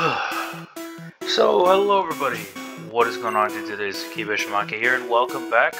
so, hello everybody. What is going on today? Is Kiba Ishumaki here, and welcome back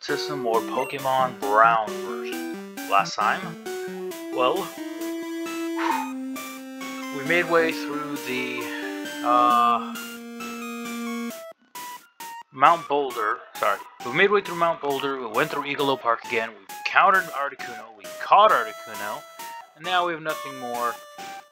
to some more Pokemon Brown version. Last time, well, we made way through the, uh, Mount Boulder, sorry, we made way through Mount Boulder, we went through Igalo Park again, we countered Articuno, we caught Articuno, and now we have nothing more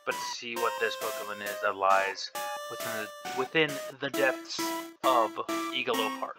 but to see what this Pokemon is that lies within the, within the depths of Igalo Park.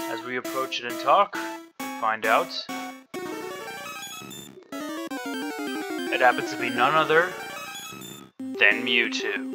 As we approach it and talk, find out it happens to be none other than Mewtwo.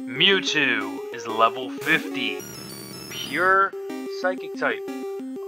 Mewtwo is level 50, pure Psychic type,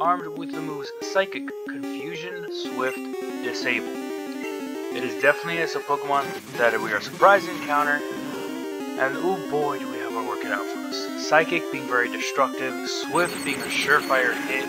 armed with the moves Psychic, Confusion, Swift, Disable. It is definitely a Pokemon that we are surprised to encounter, and oh boy do we have our work cut out for us. Psychic being very destructive, Swift being a surefire hit,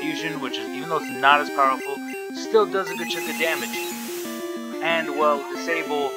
Fusion, which is even though it's not as powerful, still does a good chunk of damage. And well, Disable,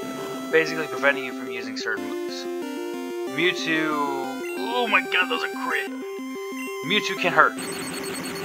basically preventing you from using certain moves. Mewtwo, oh my god, those are crit. Mewtwo can hurt.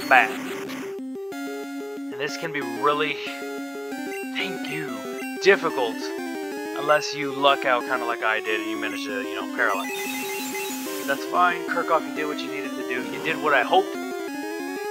Bad. And this can be really difficult unless you luck out kind of like I did and you manage to, you know, paralyze. That's fine, Kirchhoff, you did what you needed to do. You did what I hoped.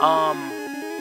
Um,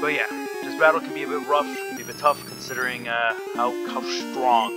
but yeah, this battle can be a bit rough, can be a bit tough considering uh, how, how strong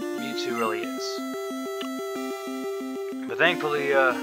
Mewtwo really is. But thankfully, uh,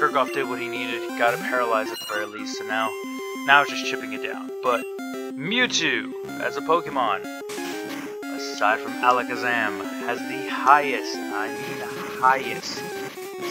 Kirchhoff did what he needed. He got it paralyzed at the very least, so now, now it's just chipping it down. But Mewtwo, as a Pokemon, aside from Alakazam, has the highest, I mean the highest,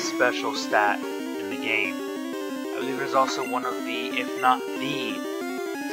special stat in the game. I believe it is also one of the, if not the,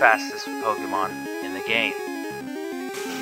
fastest Pokemon in the game.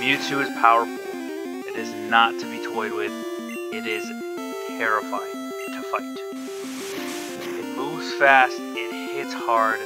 Mewtwo is powerful. It is not to be toyed with. It is terrifying to fight. It moves fast, it hits hard,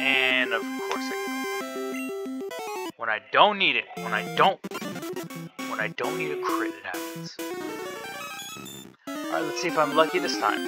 and of course I When I don't need it, when I don't when I don't need a crit, it happens. Alright, let's see if I'm lucky this time.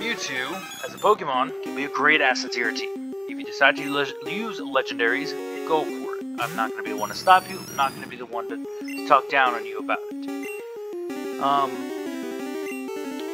Mewtwo, as a Pokemon, can be a great asset to your team. If you decide to use legendaries, go for it. I'm not going to be the one to stop you, I'm not going to be the one to, talk down on you about it. Um,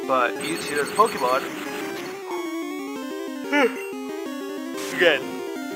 but Mewtwo as a Pokemon, again,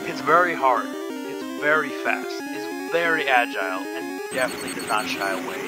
it's very hard, it's very fast, it's very agile, and definitely does not shy away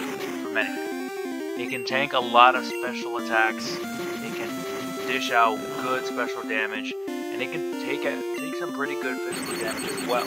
from anything. It can tank a lot of special attacks, it can dish out good special damage, and it can take a, take some pretty good physical damage as well.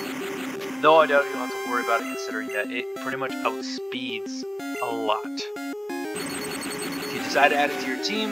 Though I doubt you'll have to worry about it considering that it pretty much outspeeds a lot. If you decide to add it to your team,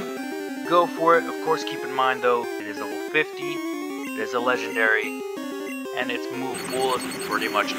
go for it. Of course, keep in mind though, it is level 50, it is a legendary, and its move pool is pretty much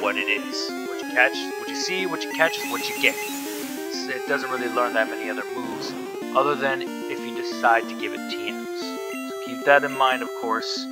what it is. Catch, what you see, what you catch is what you get. It doesn't really learn that many other moves, other than if you decide to give it TMs. So keep that in mind, of course.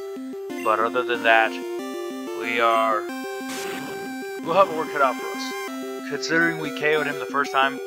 But other than that, we are... We'll have a work cut out for us. Considering we KO'd him the first time,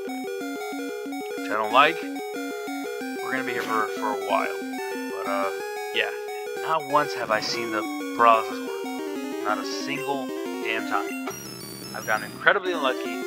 which I don't like, we're gonna be here for, for a while. But, uh, yeah. Not once have I seen the paralysis work. Not a single damn time. I've gotten incredibly unlucky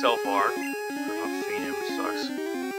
so far. Phoenix, which sucks.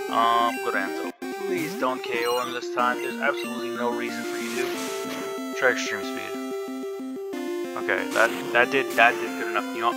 Um, go to Enzo. Please don't KO him this time. There's absolutely no reason for you to. Try extreme speed. Okay, that that did that did good enough. You know,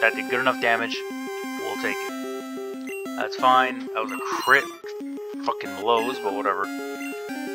that did good enough damage. We'll take it. That's fine. That was a crit. Fucking blows, but whatever.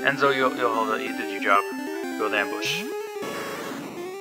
Enzo, you'll, you'll hold. You did your job. Go the ambush.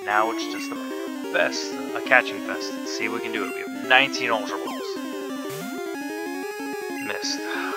Now it's just a fest, a catching fest. Let's see if we can do it. We have 19 Ultra Balls. Missed.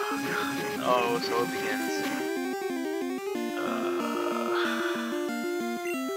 Oh, so it begins. Uh,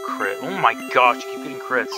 crit. Oh my gosh, you keep getting crits.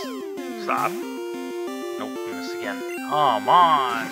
Stop. Nope, missed again. Come on.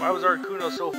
Why was Articuno so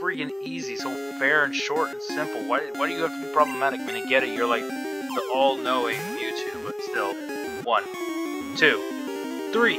freaking easy, so fair and short and simple? Why, why do you have to be problematic? Mean, I get it, you're like the all-knowing Mewtwo, but still. One, two, three.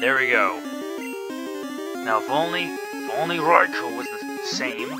There we go. Now, if only, if only Raikou was the same.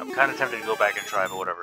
I'm kind of tempted to go back and try, but whatever.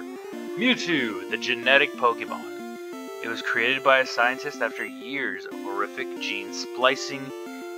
Mewtwo, the genetic Pokemon. It was created by a scientist after years of horrific gene splicing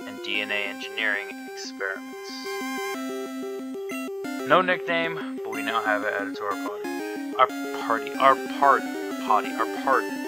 and DNA engineering experiments. No nickname, but we now have it added to our party. Our party, our party, party, our party.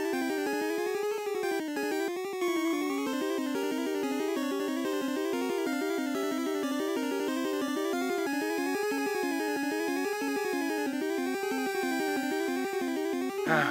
but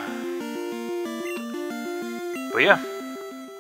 yeah,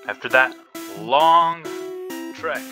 after that long trek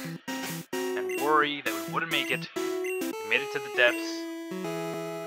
and worry that we wouldn't make it, we made it to the depths,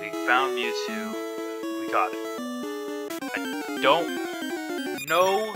we found Mewtwo, we got it. I don't know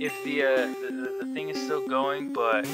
if the, uh, the, the thing is still going, but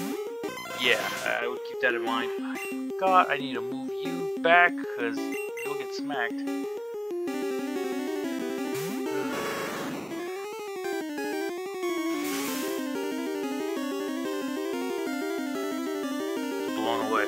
yeah, I would keep that in mind. I forgot I need to move you back, because you'll get smacked.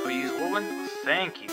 Use Whirlwind? Thank you.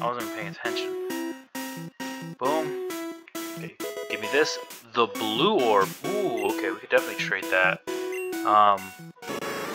I wasn't paying attention. Boom. Okay, give me this. The blue orb. Ooh, okay, we could definitely trade that. Um,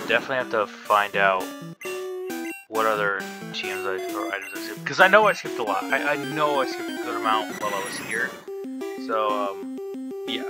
definitely have to find out what other TMs I, or items I skipped. Because I know I skipped a lot. I, I know I skipped a good amount while I was here. So, um, yeah.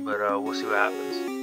But, uh, we'll see what happens.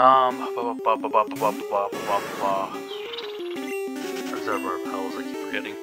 Ba ba ba. Reservoir repels, I keep forgetting.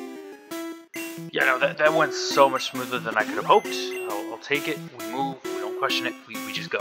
Yeah, no, that, that went so much smoother than I could have hoped. I'll, I'll take it, we move, we don't question it, we, we just go.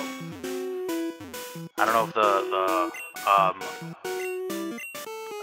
I don't know if the, the, um,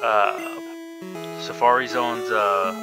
uh, Safari Zone's, uh,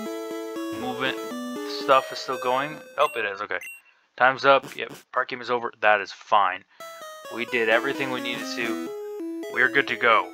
movement stuff is still going. Oh, it is, okay. Time's up, yep, park game is over, that is fine. We did everything we needed to. We're good to go.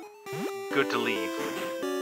Good to leave.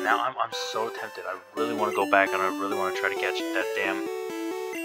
Now I'm, I'm so tempted. I really want to go back and I really want to try to catch that damn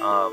um,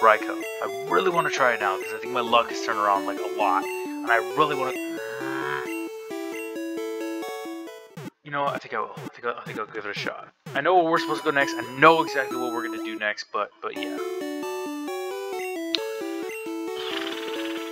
Raikou. I really want to try it now because I think my luck has turned around like a lot. And I really want to... You know what? I think I will. I think I'll, I think I'll give it a shot. I know where we're supposed to go next. I know exactly what we're going to do next, but but yeah.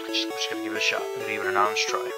Just, I'm just gonna give it a shot. I'm gonna give it an honest try.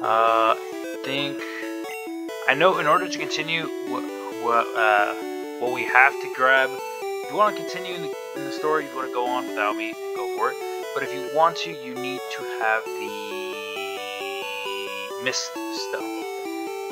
Uh, think I know in order to continue what uh what we have to grab. If you want to continue in the, in the story, you want to go on without me, go for it. But if you want to, you need to have the mist stone.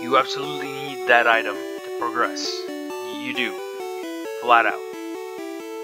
You absolutely need that item to progress. You do, flat out.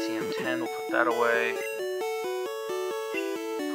TM10, we'll put that away.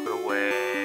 Put away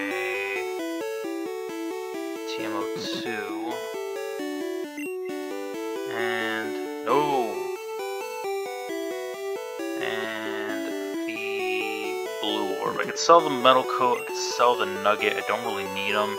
sell the metal coat, sell the nugget. I don't really need them.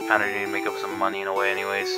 Kinda need to make up some money in a way anyways.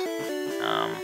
Um,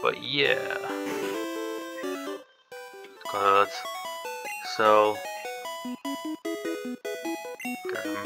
but yeah. Good. So,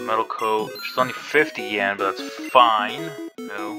metal coat, which is only 50 yen, but that's fine. No.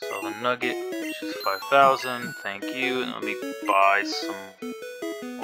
So the nugget, which is 5,000, thank you. And let me buy some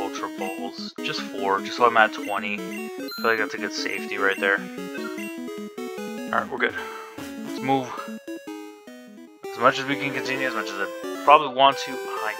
ultra balls. Just four, just so I'm at 20. I feel like that's a good safety right there. Alright, we're good. Let's move. As much as we can continue, as much as I probably want to, I,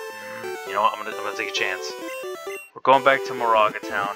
you know what, I'm gonna, I'm gonna take a chance. We're going back to Moraga Town.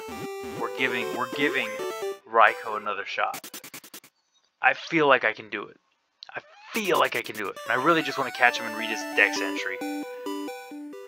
We're giving we're giving Raikou another shot. I feel like I can do it. I feel like I can do it. And I really just want to catch him and read his dex entry.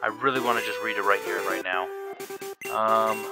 I really want to just read it right here right now. Um,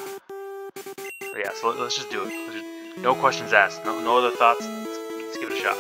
yeah, so let's just do it. Just, no questions asked. No, no other thoughts. Let's, let's give it a shot.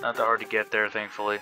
Not that hard to get there, thankfully.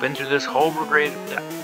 Been through this whole brigade,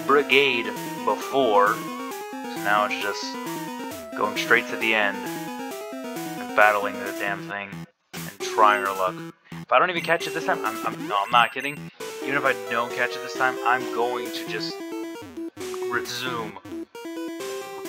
brigade before, so now it's just going straight to the end and battling the damn thing trying our luck. If I don't even catch it this time, I'm, I'm no, I'm not kidding. Even if I don't catch it this time, I'm going to just resume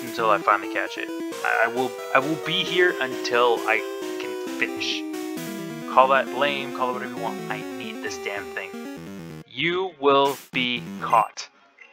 until I finally catch it. I, I will I will be here until I can finish. Call that lame, call it whatever you want. I need this damn thing. You will be caught.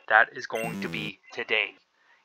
That is going to be today.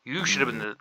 You should have been the,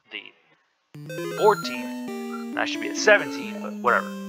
the 14th, I should be at 17, but whatever.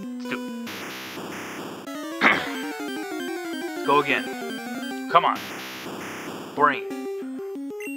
Go again. Come on. Brain.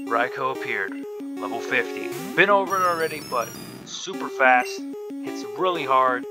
Raikou appeared. Level 50. Been over it already, but super fast. Hits really hard.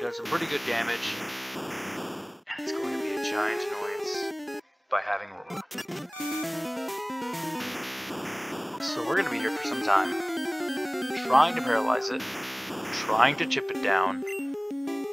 Does some pretty good damage. And it's going to be a giant annoyance by having Roar. So we're going to be here for some time. Trying to paralyze it. Trying to chip it down.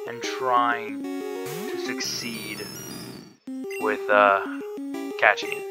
And trying to succeed with uh, catching it.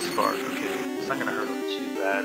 Spark, okay. It's not gonna hurt him too bad.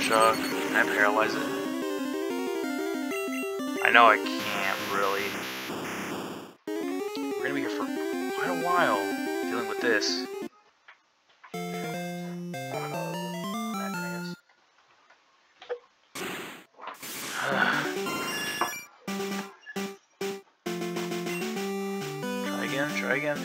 Chuck, can I paralyze it? I know I can't really. We're gonna be here for quite a while dealing with this.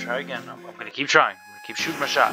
Try again. I'm, I'm gonna keep trying. I'm gonna keep shooting my shot.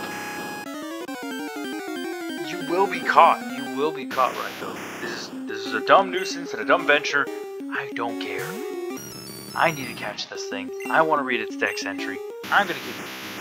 You will be caught. You will be caught, right though. This is this is a dumb nuisance and a dumb venture. I don't care. I need to catch this thing. I want to read its dex entry. I'm gonna keep.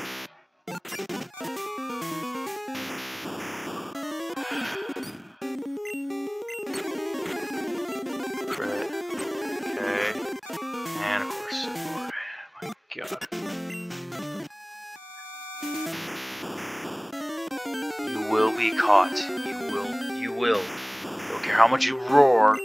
Be caught. You will. You will. Don't care how much you roar.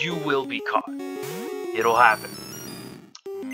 You will be caught. It'll happen.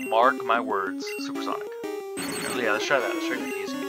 Mark my words. Supersonic. Yeah, let's try that. Let's try confusing it.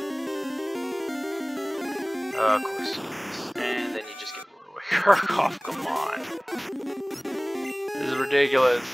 Uh, of course. And then you just get lured away. Kirchhoff, come on. This is ridiculous.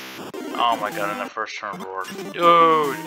Oh my god, in the first turn roar. Dude!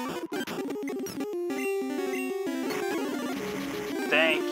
Thank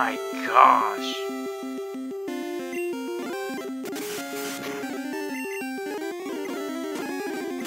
my gosh.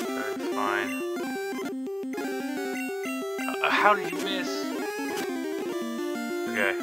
That's fine. Uh, how did you miss? Okay.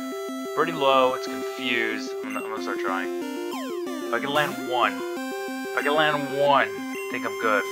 Pretty low, it's confused. I'm gonna, I'm gonna start trying. If I can land one. If I can land one, I think I'm good.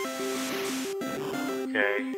Okay.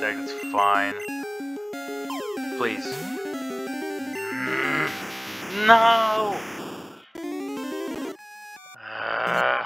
That's fine. Please. No! Uh,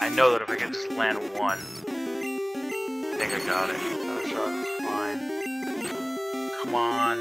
I know that if I can just land one, I think I got it. Shot, fine. Come on.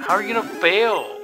How are you gonna fail?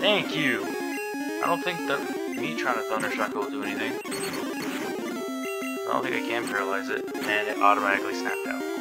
Thank you. I don't think that me trying to Thunder Shock will do anything. I don't think I can paralyze it, and it automatically snapped out.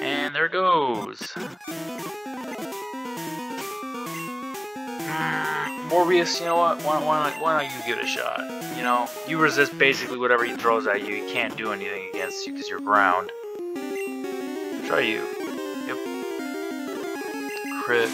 And there goes. Morbius, you know what? Why, why, not, why not you give it a shot? You know, you resist basically whatever he throws at you. He can't do anything against you because you're ground. Try you. Yep. Crit.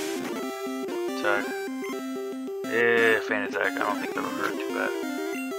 Attack. Eh, faint attack. I don't think that'll hurt too bad.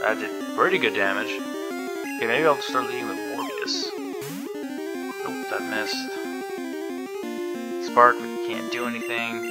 That did pretty good damage. Okay, maybe I'll start leading with Morbius. Missed. Spark, we can't do anything.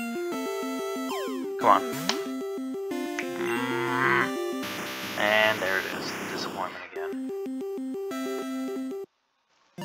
Come on. Mm. And there it is. Disappointment again.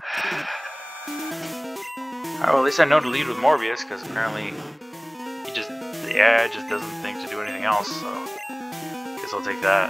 Alright, well at least I know to lead with Morbius, because apparently he just, yeah, just doesn't think to do anything else, so guess I'll take that.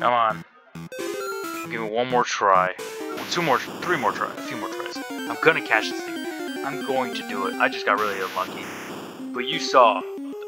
Come on. Give me one more try. Two more, three more tries, a few more tries. I'm gonna catch this thing. I'm going to do it. I just got really unlucky. But you saw,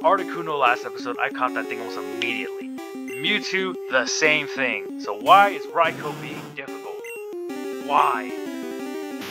Articuno last episode, I caught that thing almost immediately. Mewtwo, the same thing. So why is Raikou being difficult? Why? And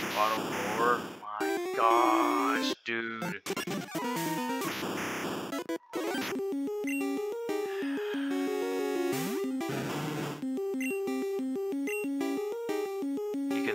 the auto roar? My gosh,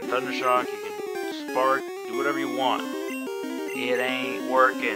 You can Thunder Shock, you can Spark, do whatever you want. It ain't working.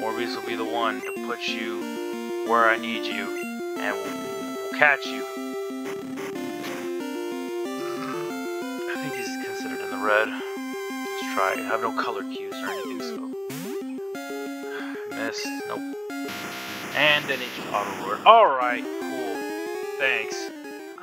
Morbius will be the one to put you where I need you, and we'll, we'll catch you. I think he's considered in the red. Let's try it. I have no color cues or anything, so... Miss. Nope. And then he just auto-roared. Alright, cool. Thanks.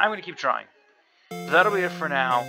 I'm gonna keep trying. That'll be it for now.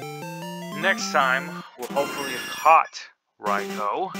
Next time, we'll hopefully have caught Raikou.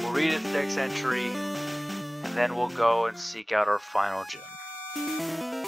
We'll read its next entry, and then we'll go and seek out our final gem.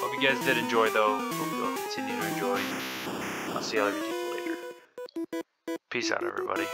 Hope you guys did enjoy, though. Hope you'll continue to enjoy. I'll see all of you later. Peace out, everybody.